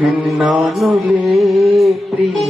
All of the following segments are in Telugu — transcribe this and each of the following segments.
విన్నానులే ప్రియ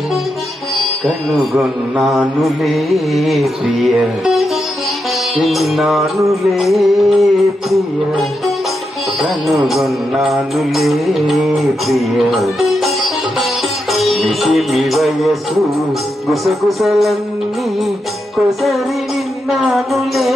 కనుగొన్నానులే ప్రియ. విన్నానులే ప్రియ కనుగొన్నానులే ప్రియ. నిసిమి వయసు గుసగుసలన్నీ కొసరి విన్నానులే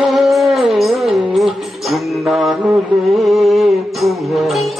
విన్నానులే ప్రియ.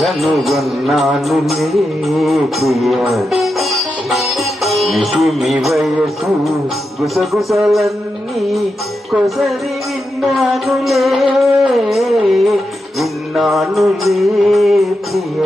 కనుగొన్నాను ప్రియ. నిసిమి వయసు గుసగుసలన్నీ కొసరి విన్నానులే. విన్నానులే ప్రియ.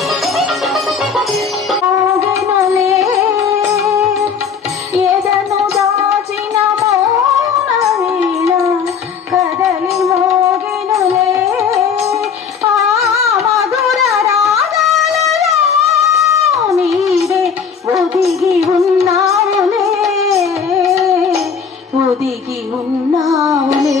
ఒదిగి ఉన్నావులే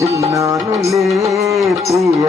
విన్నానులే ప్రియ.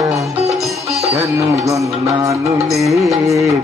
కనుగొన్నానులే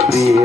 ప్రియ.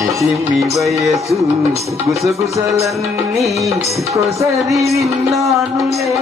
నిసిమి వయసు గుసగుసలన్నీ కొసరి విన్నానులే.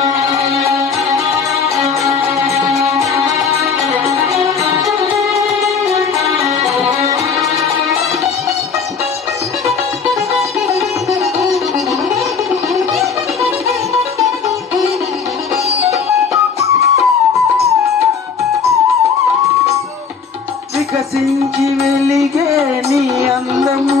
నుంచి వెలిగే నీ అందము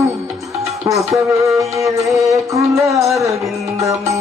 ఒక వేయి రేకుల రవిందము.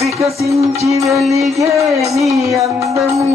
వికసించి వెలిగే నీ అందము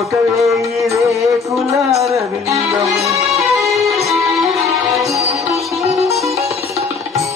ఒక వేయి రేకుల రవిందము.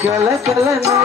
కలకలను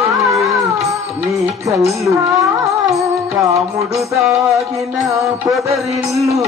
నీ కళ్ళు కాముడు దాగిన పొదరిల్లు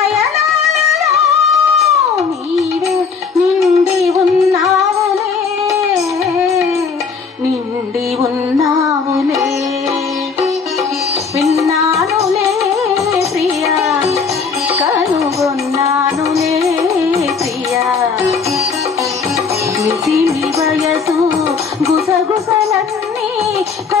Hey, go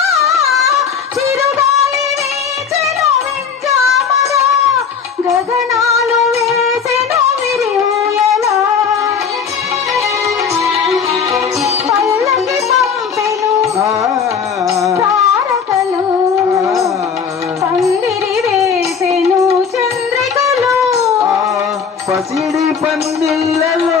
పసిడి పందిళ్ళలో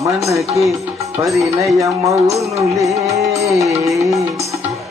మనకి పరిణయమౌనులే.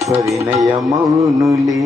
పరిణయమౌనులే.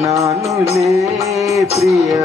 నానులే ప్రియ.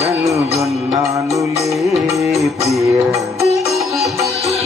కనుగొన్నానులే ప్రియ.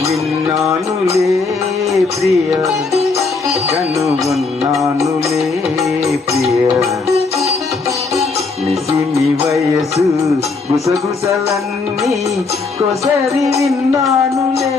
విన్నానులే ప్రియ. కనుగొన్నానులే ప్రియ. నిసిమి వయసు గుసగుసలన్నీ కొసరి విన్నానులే.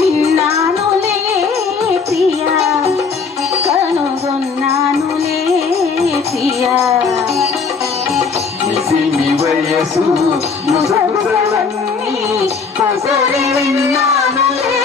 విన్నానులే ప్రియా కనుగొన్నానులే ప్రియా. నిసిమి వయసు గుసగుసలన్నీ కొసరి విన్నానులే.